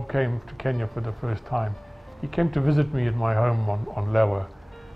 Bob came to Kenya for the first time, he came to visit me at my home on, on Lewa.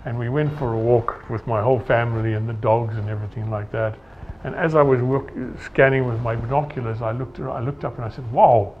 And we went for a walk with my whole family and the dogs and everything like that. And as I was work, scanning with my binoculars, I looked, I looked up and I said, wow,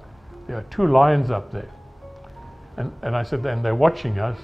there are two lions up there. And, and I said, and they're watching us.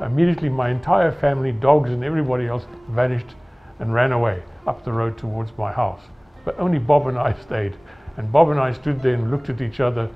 Immediately, my entire family, dogs and everybody else vanished and ran away up the road towards my house. But only Bob and I stayed. And Bob and I stood there and looked at each other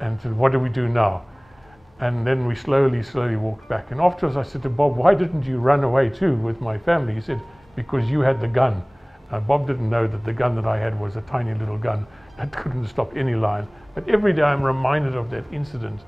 and said, what do we do now? And then we slowly, slowly walked back. And afterwards I said to Bob, why didn't you run away too with my family? He said, because you had the gun. Now, Bob didn't know that the gun that I had was a tiny little gun that couldn't stop any lion. But every day I'm reminded of that incident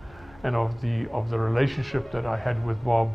and of the, of the relationship that I had with Bob,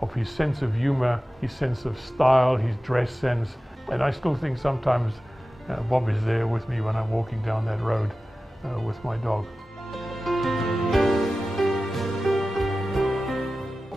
of his sense of humor, his sense of style, his dress sense. And I still think sometimes uh, Bob is there with me when I'm walking down that road uh, with my dog.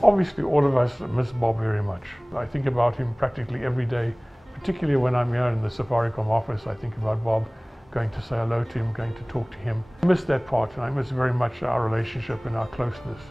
Obviously, all of us miss Bob very much. I think about him practically every day, particularly when I'm here in the Safaricom office. I think about Bob, going to say hello to him, going to talk to him. I miss that part, and I miss very much our relationship and our closeness.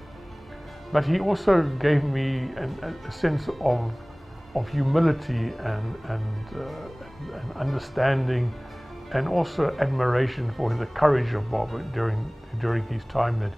But he also gave me an, a sense of, of humility and, and, uh, and understanding and also admiration for the courage of Bob during, during his time that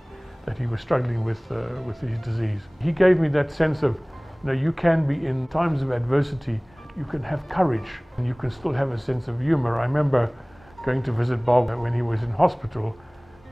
that he was struggling with, uh, with his disease. He gave me that sense of, you know, you can be in times of adversity, you can have courage and you can still have a sense of humor. I remember going to visit Bob when he was in hospital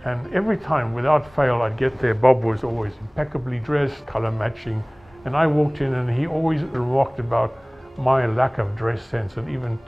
and every time, without fail, I'd get there, Bob was always impeccably dressed, color matching, and I walked in and he always remarked about my lack of dress sense and even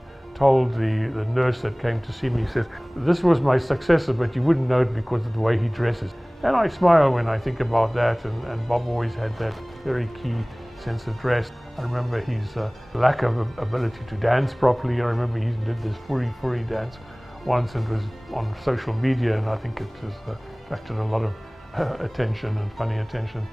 told the, the nurse that came to see me, he says, this was my successor, but you wouldn't know it because of the way he dresses. And I smile when I think about that, and, and Bob always had that very key sense of dress. I remember his uh, lack of ability to dance properly. I remember he did this furi furi dance once and was on social media, and I think it has uh, attracted a lot of uh, attention and funny attention.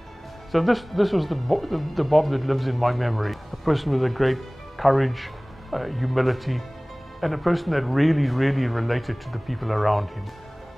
So this, this was the, the, the, Bob that lives in my memory, a person with a great courage, uh, humility, and a person that really, really related to the people around him.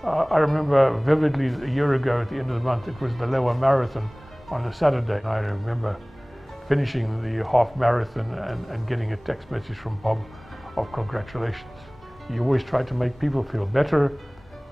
Uh, I remember vividly a year ago at the end of the month, it was the Lewa Marathon on a Saturday. I remember finishing the half marathon and, and getting a text message from Bob of congratulations. He always tried to make people feel better.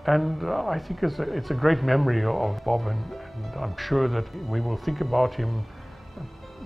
And uh, I think it's a, it's a great memory of Bob, and, and, I'm sure that we will think about him,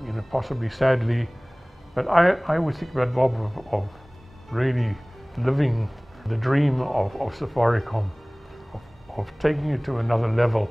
you know, possibly sadly. But I, I always think about Bob of, of really living the dream of, of Safaricom of taking it to another level.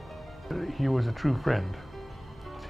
He was a true friend.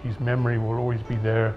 His memory will always be there,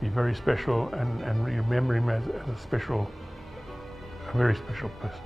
be very special, and, and remember him as, as a special, a very special person.